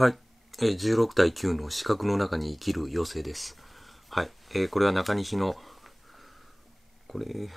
はい。え16対9の四角の中に生きる妖精です。はい。えーこれは中西の、これ、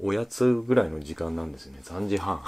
おやつぐらいの時間なんですね。3時半。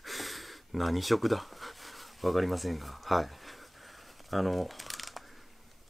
何食だ？わかりませんが。はい。あの、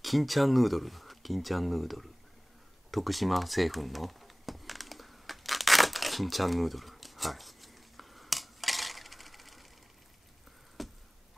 金ちゃんヌードル。金ちゃんヌードル。徳島製粉の金ちゃんヌードル。はい。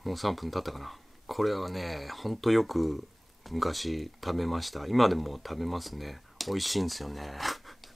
もう3分経ったかな。これはね、ほんとよく昔食べました。今でも食べますね。美味しいんですよね。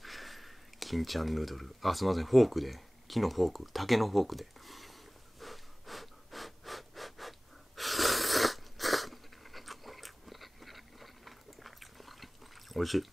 金ちゃんヌードル。あ、すいません。フォークで。木のフォーク。竹のフォークで。美味しい。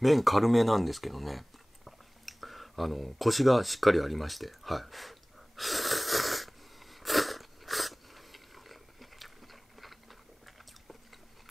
麺軽めなんですけどね。あの、コシがしっかりありまして。はい。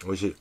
美味しい。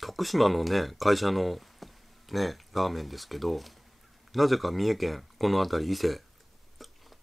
徳島のね、会社のね、ラーメンですけど、なぜか三重県、この辺り伊勢、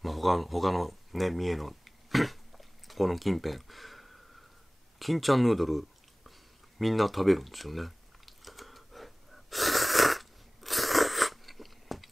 まあ他の、他のね、三重の この近辺、金ちゃんヌードル、みんな食べるんですよね。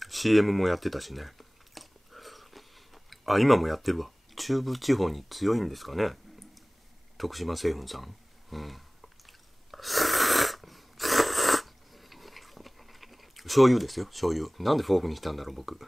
CM もやってたしね。あ、今もやってるわ。中部地方に強いんですかね。徳島製粉さん。うん。醤油ですよ、醤油。なんでフォークにしたんだろう、僕。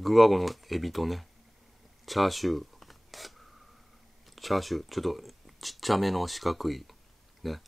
具はこのエビとね、チャーシュー。チャーシュー、ちょっとちっちゃめの四角い、ね。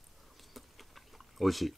美味しい。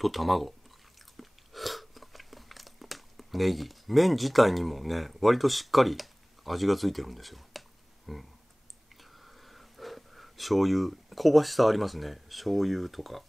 と卵。ネギ。麺自体にもね、割としっかり味がついてるんですよ。うん。醤油。香ばしさありますね。醤油とか。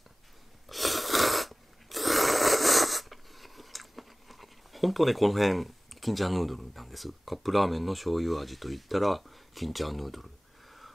本当ね、この辺、金ちゃんヌードルなんです。カップラーメンの醤油味と言ったら、金ちゃんヌードル。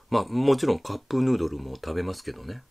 まあ、もちろんカップヌードルも食べますけどね。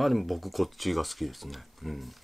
まあでも僕こっちが好きですね。うん。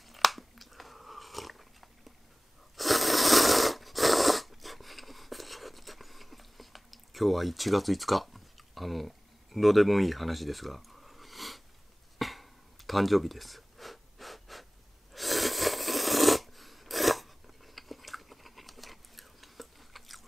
今日は1月5日。あの、どうでもいい話ですが、誕生日です。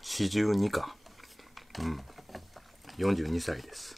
42か。うん。42歳です。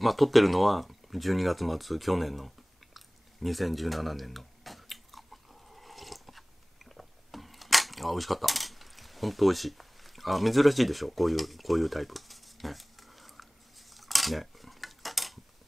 まあ、撮ってるのは12月末、去年の2017年の。あ、美味しかった。ほんと美味しい。あ、珍しいでしょこういう、こういうタイプ。ね。ね。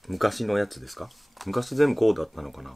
昔のやつですか？昔全部こうだったのかな？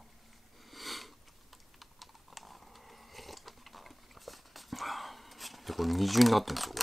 で、これ二重になってるんですよ、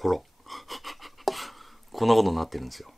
これ。ほら。こんなことになってるんですよ。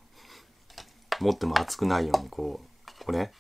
持っても熱くないように、こう、これ、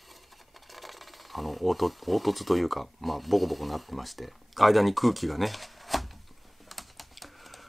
あの、凹凸、凹凸というか、まあ、ボコボコなってまして、間に空気がね、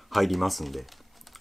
入りますんで、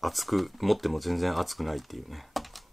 熱く、持っても全然熱くないっていうね。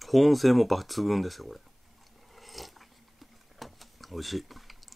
保温性も抜群ですよ、これ。美味しい。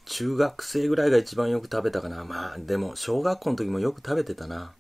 中学生ぐらいが一番よく食べたかな。まあ、でも、小学校の時もよく食べてたな。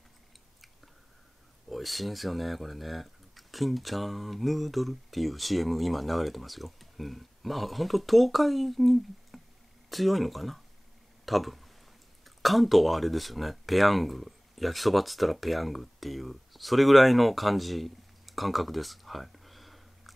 美味しいんですよね、これね。金ちゃんヌードルっていう CM 今流れてますよ。うん。まあ、ほんと東海に強いのかな？多分。関東はあれですよね。ペヤング。焼きそばっつったらペヤングっていう、それぐらいの感じ、感覚です。は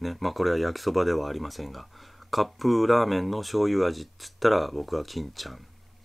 い。ね。まあこれは焼きそばではありませんが、カップラーメンの醤油味っつったら僕は金ちゃん。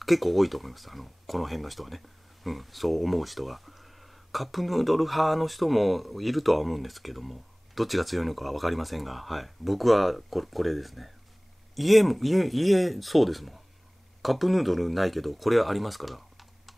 結構多いと思います。あの、この辺の人はね。うん。そう思う人が。カップヌードル派の人もいるとは思うんですけども、どっちが強いのかは分かりませんが、はい。僕はこれですね。家も、家、家、そうですもん。カップヌードルないけど、これありますから。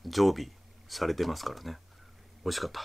常備されてますからね。美味しかった。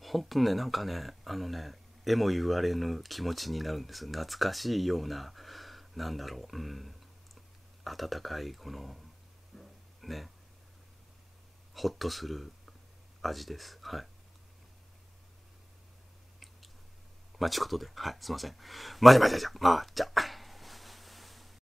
ほんとね、なんかね、あのね、えも言われぬ気持ちになるんです。懐かしいような、なんだろううん温かいこのねホッとする味です。はい。まちことで。はい。すいません。まじまじゃじゃまじゃ。